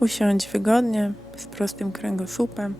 Usiądź wygodnie, z prostym kręgosłupem.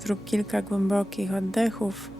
Zrób kilka głębokich oddechów.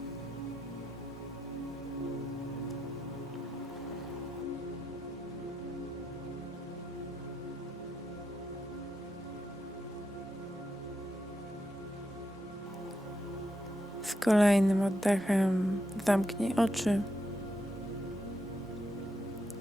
Z kolejnym oddechem zamknij oczy.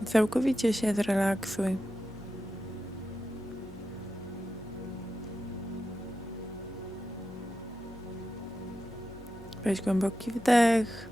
Całkowicie się zrelaksuj. Weź głęboki wdech.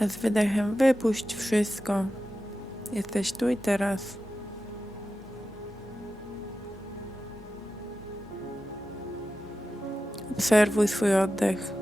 A z wydechem wypuść wszystko. Jesteś tu i teraz. Obserwuj swój oddech.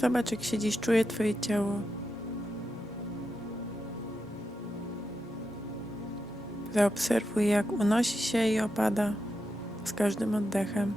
Zobacz, jak się dziś czuje Twoje ciało. Zaobserwuj, jak unosi się i opada z każdym oddechem.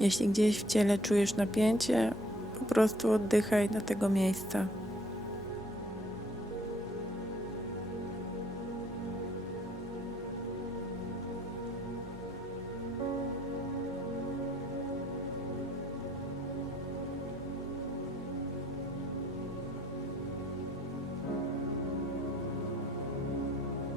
Jeśli gdzieś w ciele czujesz napięcie, po prostu oddychaj do tego miejsca.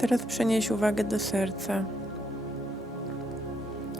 Teraz przenieś uwagę do serca.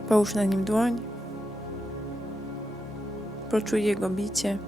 Połóż na nim dłoń. Poczuj jego bicie.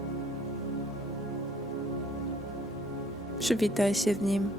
Przywitaj się z nim.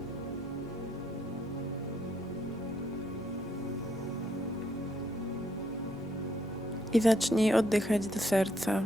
I zacznij oddychać do serca.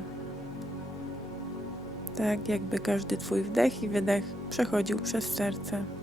Tak, jakby każdy Twój wdech i wydech przechodził przez serce.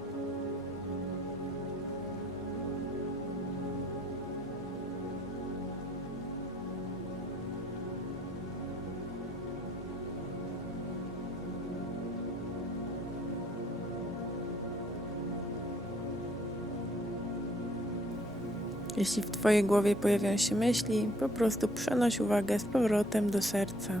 Jeśli w Twojej głowie pojawią się myśli, po prostu przenoś uwagę z powrotem do serca.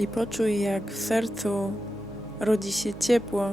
I poczuj, jak w sercu rodzi się ciepło.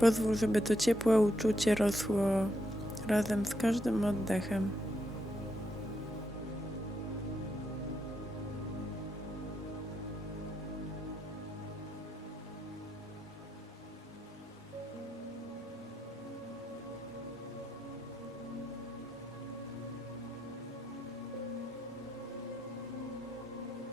Pozwól, żeby to ciepłe uczucie rosło razem z każdym oddechem.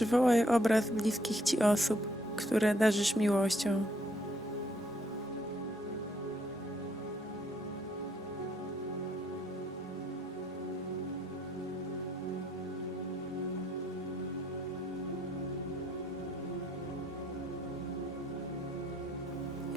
Przywołaj obraz bliskich ci osób, które darzysz miłością.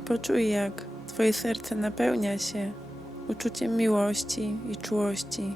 Poczuj, jak Twoje serce napełnia się uczuciem miłości i czułości.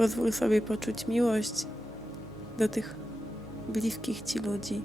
Pozwól sobie poczuć miłość do tych bliskich ci ludzi.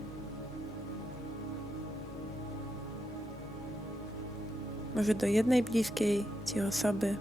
Może do jednej bliskiej ci osoby,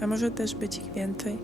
a może też być ich więcej.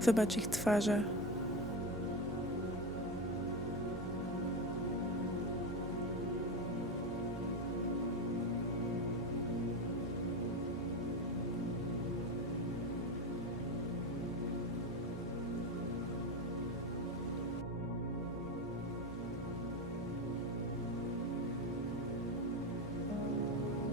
Zobacz ich twarze.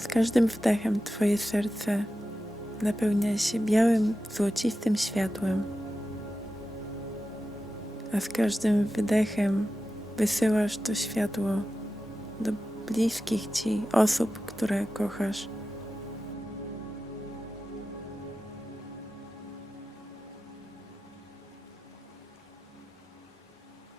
Z każdym wdechem Twoje serce napełnia się białym, złocistym światłem, a z każdym wydechem wysyłasz to światło do bliskich Ci osób, które kochasz.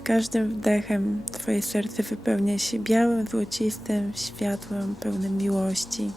Z każdym wdechem Twoje serce wypełnia się białym, złocistym światłem pełnym miłości.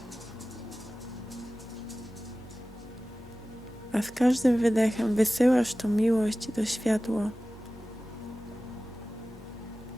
A z każdym wydechem wysyłasz tą miłość do światła,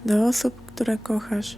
do osób, które kochasz.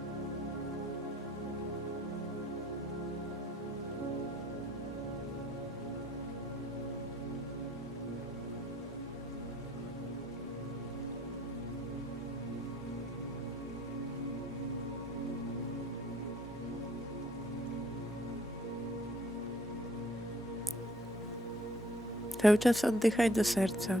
Cały czas oddychaj do serca.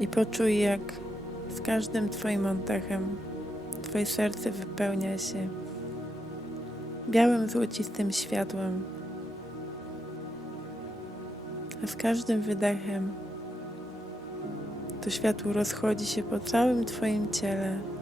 I poczuj, jak z każdym Twoim oddechem Twoje serce wypełnia się białym, złocistym światłem. A z każdym wydechem to światło rozchodzi się po całym Twoim ciele.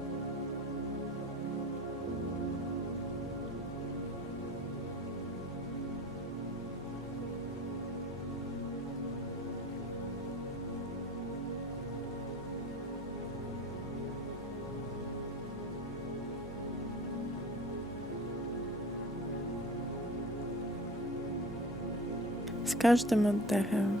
Z każdym oddechem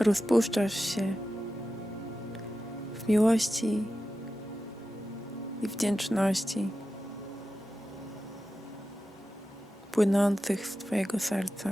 rozpuszczasz się w miłości i wdzięczności płynących z Twojego serca.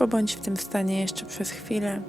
Pobądź w tym stanie jeszcze przez chwilę.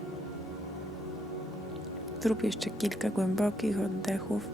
Zrób jeszcze kilka głębokich oddechów.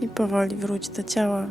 I powoli wróć do ciała.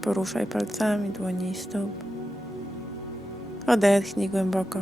Poruszaj palcami dłoni i stóp. Odetchnij głęboko.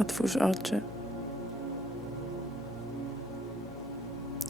Otwórz oczy.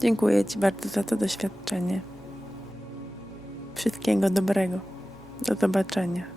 Dziękuję Ci bardzo za to doświadczenie. Wszystkiego dobrego. Do zobaczenia.